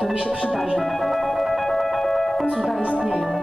To mi się przydarzy. Cuda istnieją.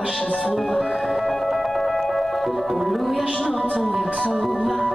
W słowach Polujesz nocą jak sowa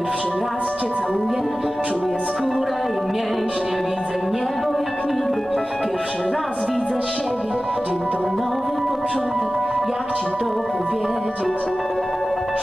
Pierwszy raz cię całuję, czuję skórę i mięśnie, widzę niebo jak nigdy. Pierwszy raz widzę siebie, dzień to nowy początek, jak ci to powiedzieć?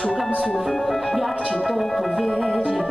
Szukam słów, jak ci to powiedzieć?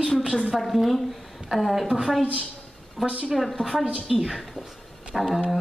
mogliśmy przez dwa dni e, pochwalić, właściwie pochwalić ich e,